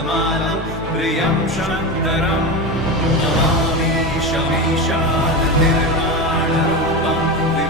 मुदमानं प्रियं शङ्करं नमामि शमीशाननिर्वाणरूपं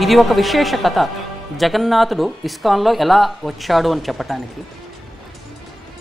ఇది ఒక విశేష కథ జగన్నాథుడు ఇస్కాన్లో ఎలా వచ్చాడు అని చెప్పటానికి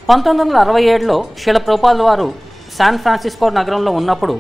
పంతొమ్మిది వందల అరవై ఏడులో శిల ప్రభుపాల్ వారు శాన్ ఫ్రాన్సిస్కో నగరంలో ఉన్నప్పుడు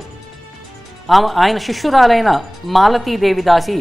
ఆమె ఆయన శిష్యురాలైన మాలతీదేవి దాసి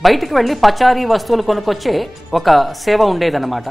బయటికి వెళ్ళి పచారీ వస్తువులు కొనుక్కొచ్చే ఒక సేవ ఉండేదన్నమాట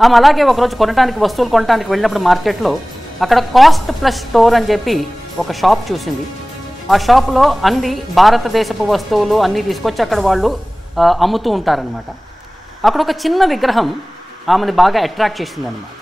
ఆమె అలాగే ఒకరోజు కొనడానికి వస్తువులు కొనడానికి వెళ్ళినప్పుడు మార్కెట్లో అక్కడ కాస్ట్ ప్లస్ స్టోర్ అని చెప్పి ఒక షాప్ చూసింది. ఆ షాప్లో అన్ని భారతదేశపు వస్తువులు అన్నీ తీసుకొచ్చి అక్కడ వాళ్ళు అమ్ముతూ ఉంటారనమాట అక్కడ ఒక చిన్న విగ్రహం ఆమెని బాగా అట్రాక్ట్ చేసిందనమాట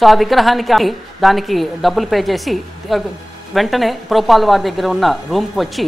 సో ఆ విగ్రహానికి దానికి డబ్బులు పే చేసి వెంటనే ప్రోపాల్ వారి దగ్గర ఉన్న రూమ్కి వచ్చి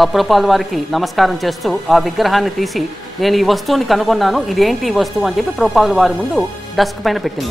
ప్రోపాల్ వారికి నమస్కారం చేస్తూ ఆ విగ్రహాన్ని తీసి నేను ఈ వస్తువుని కనుగొన్నాను ఇదేంటి ఈ వస్తువు? అని చెప్పి ప్రోపాల్ వారి ముందు డస్క్ పైన పెట్టింది.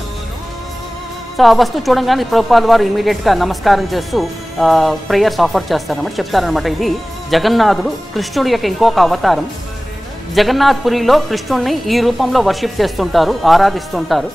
సో ఆ వస్తువు చూడంగానే ప్రోపాల్ వారు ఇమీడియట్గా నమస్కారం చేస్తూ ప్రేయర్స్ ఆఫర్ చేస్తారన్నమాట చెప్తారనమాట ఇది జగన్నాథుడు కృష్ణుడి యొక్క ఇంకొక అవతారం. జగన్నాథ్పురిలో కృష్ణుడిని ఈ రూపంలో వర్షిప్ చేస్తుంటారు ఆరాధిస్తుంటారు.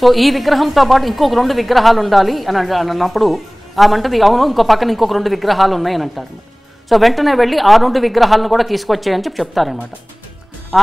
సో ఈ విగ్రహంతో పాటు ఇంకొక రెండు విగ్రహాలు ఉండాలి అని అన్నప్పుడు ఆమంటది అవును ఇంకో పక్కన ఇంకొక రెండు విగ్రహాలు ఉన్నాయి అని అంటారు. సో వెంటనే వెళ్ళి ఆ రెండు విగ్రహాలను కూడా తీసుకొచ్చేయని చెప్పి చెప్తారనమాట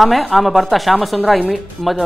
ఆమె ఆమె భర్త శ్యామసుందర ఇమి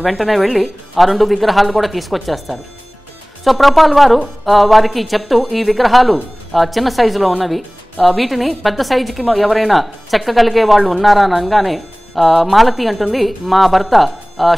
వెంటనే వెళ్ళి ఆ రెండు విగ్రహాలు కూడా తీసుకొచ్చేస్తారు. సో ప్రోపాల్ వారు వారికి చెప్తూ ఈ విగ్రహాలు చిన్న సైజులో ఉన్నవి. వీటిని పెద్ద సైజుకి ఎవరైనా చెక్కగలిగే వాళ్ళు ఉన్నారా అనగానే మాలతి అంటుంది మా భర్త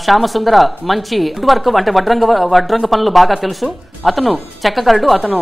శ్యామసుందర మంచి వర్క్ అంటే వడ్రంగ వడ్రంగ పనులు బాగా తెలుసు. అతను చెక్కగలడు అతను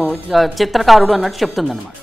చిత్రకారుడు అన్నట్టు చెప్తుందన్నమాట.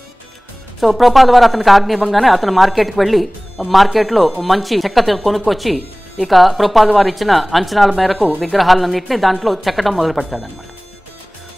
సో ప్రోపాల్ వారు అతనికి ఆజ్ఞ ఇవ్వగానే అతను మార్కెట్కి వెళ్ళి మార్కెట్లో మంచి చెక్క కొనుక్కొచ్చి ఇక ప్రోపాల్ వారు ఇచ్చిన అంచనాల మేరకు విగ్రహాలన్నింటినీ దాంట్లో చెక్కడం మొదలు పెడతాడనమాట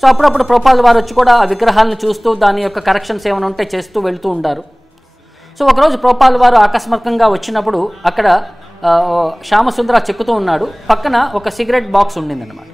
సో అప్పుడప్పుడు ప్రోపాల్ వారు వచ్చి కూడా ఆ విగ్రహాలను చూస్తూ దాని యొక్క కరెక్షన్స్ ఏమైనా ఉంటే చేస్తూ వెళ్తూ ఉంటారు సో ఒకరోజు ప్రోపాల్ వారు ఆకస్మికంగా వచ్చినప్పుడు అక్కడ శ్యామసుందర చెక్కుతూ ఉన్నాడు. పక్కన ఒక సిగరెట్ బాక్స్ ఉండిందన్నమాట.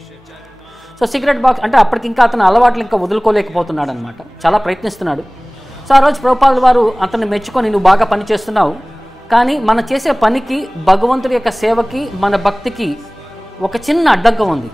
సో సిగరెట్ బాక్స్ అంటే అప్పటికి ఇంకా అతను అలవాట్లు ఇంకా వదులుకోలేకపోతున్నాడు అనమాట చాలా ప్రయత్నిస్తున్నాడు. సో ఆ రోజు ప్రోపాల్ వారు అతన్ని మెచ్చుకొని నువ్వు బాగా పని చేస్తున్నావు. కానీ మనం చేసే పనికి భగవంతుడి యొక్క సేవకి మన భక్తికి ఒక చిన్న అడ్డంకం ఉంది.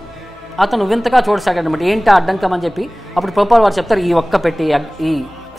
అతను వింతగా చూడసాగాడనమాట ఏంటి ఆ అడ్డంకం అని చెప్పి అప్పుడు ప్రోపాల్ వారు చెప్తారు ఈ ఒక్క పెట్టి ఈ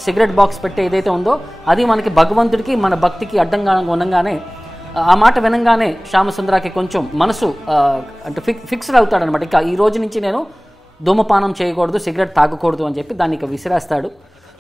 సిగరెట్ బాక్స్ పెట్టే ఏదైతే ఉందో అది మనకి భగవంతుడికి మన భక్తికి అడ్డంగా ఉండగానే ఆ మాట వినంగానే శ్యామసుందరాకి కొంచెం మనసు అంటే ఫిక్ ఫిక్స్డ్ అవుతాడనమాట ఇక ఈ రోజు నుంచి నేను ధూమపానం చేయకూడదు సిగరెట్ తాగకూడదు అని చెప్పి దాన్ని ఇక విసిరేస్తాడు.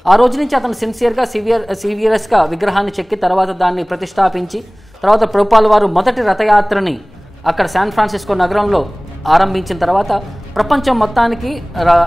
ఆ రోజు నుంచి అతను సిన్సియర్గా సివియర్ సివియరస్గా విగ్రహాన్ని చెక్కి తర్వాత దాన్ని ప్రతిష్టాపించి తర్వాత ప్రోపాల్ వారు మొదటి రథయాత్రని అక్కడ శాన్ ఫ్రాన్సిస్కో నగరంలో ఆరంభించిన తర్వాత ప్రపంచం మొత్తానికి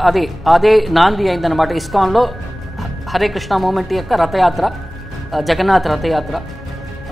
అది అదే నాంది అయిందనమాట ఇస్కాన్లో హరే కృష్ణ మూమెంట్ యొక్క రథయాత్ర జగన్నాథ్ రథయాత్ర.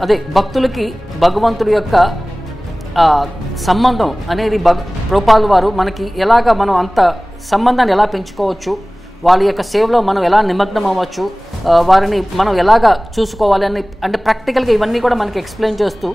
అదే భక్తులకి భగవంతుడి యొక్క సంబంధం అనేది భగ ప్రోపాల్ వారు మనకి ఎలాగ మనం అంత సంబంధాన్ని ఎలా పెంచుకోవచ్చు వాళ్ళ యొక్క సేవలో మనం ఎలా నిమగ్నం అవ్వచ్చు వారిని మనం ఎలాగ చూసుకోవాలి అని అంటే ప్రాక్టికల్గా ఇవన్నీ కూడా మనకి ఎక్స్ప్లెయిన్ చేస్తూ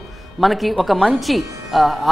మనకి ఒక మంచి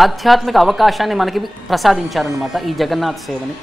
ఆధ్యాత్మిక అవకాశాన్ని మనకి ప్రసాదించారనమాట ఈ జగన్నాథ్ సేవని.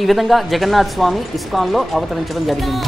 ఈ విధంగా జగన్నాథ్ స్వామి ఇస్కాన్లో అవతరించడం జరిగింది.